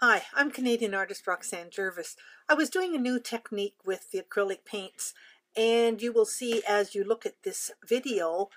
Hi, I'm Canadian artist Roxanne Jervis. I was doing a new technique with the acrylic paints and you will see as you look at this video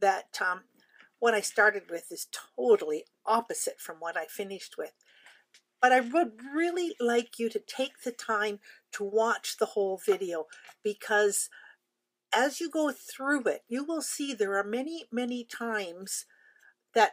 that um, what I started with is totally opposite from what I finished with. But I would really like you to take the time to watch the whole video because as you go through it, you will see there are many, many times that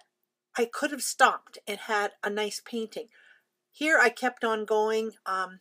I could have stopped and had a nice painting. Here I kept on going. Um,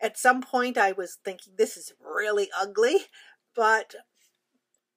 at some point I was thinking this is really ugly, but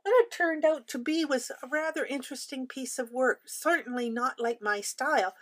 what it turned out to be was a rather interesting piece of work. Certainly not like my style,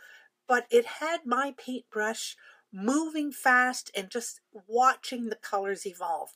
but it had my paintbrush moving fast and just watching the colors evolve.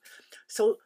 So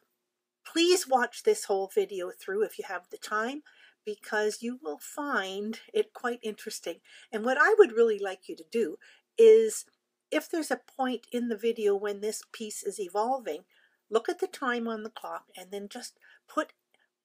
please watch this whole video through if you have the time because you will find it quite interesting. And what I would really like you to do is if there's a point in the video when this piece is evolving, look at the time on the clock and then just put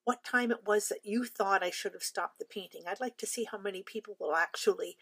what time it was that you thought I should have stopped the painting. I'd like to see how many people will actually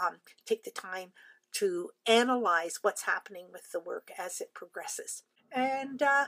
um, take the time to analyze what's happening with the work as it progresses. And uh,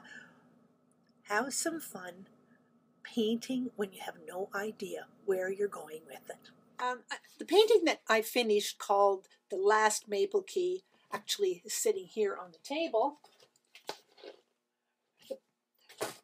have some fun painting when you have no idea where you're going with it. Um, the painting that I finished called The Last Maple Key actually is sitting here on the table.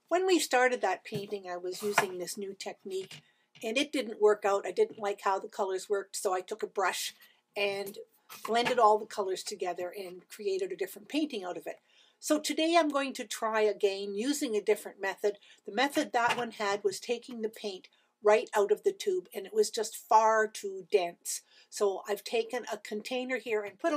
When we started that painting, I was using this new technique and it didn't work out. I didn't like how the colors worked, so I took a brush and blended all the colors together and created a different painting out of it. So today I'm going to try again using a different method. The method that one had was taking the paint right out of the tube and it was just far too dense. So I've taken a container here and put a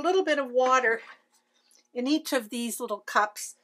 little bit of water in each of these little cups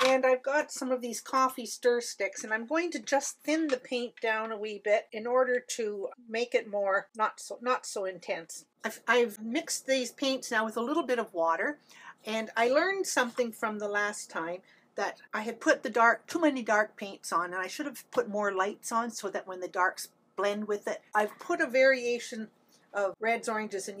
and I've got some of these coffee stir sticks and I'm going to just thin the paint down a wee bit in order to make it more not so not so intense. I've, I've mixed these paints now with a little bit of water and I learned something from the last time that I had put the dark too many dark paints on and I should have put more lights on so that when the darks blend with it. I've put a variation of reds, oranges, and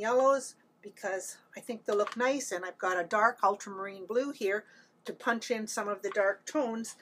yellows because I think they look nice and I've got a dark ultramarine blue here to punch in some of the dark tones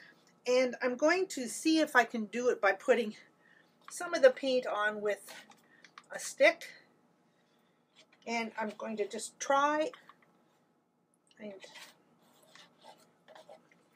and I'm going to see if I can do it by putting some of the paint on with a stick and I'm going to just try and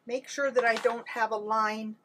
make sure that I don't have a line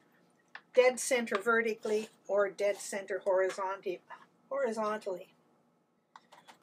dead center vertically or dead center horizontally. horizontally.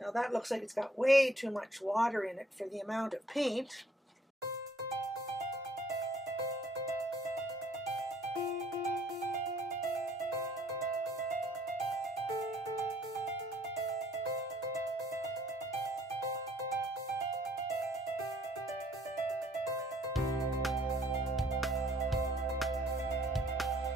Now that looks like it's got way too much water in it for the amount of paint.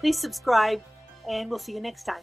Please subscribe, and we'll see you next time.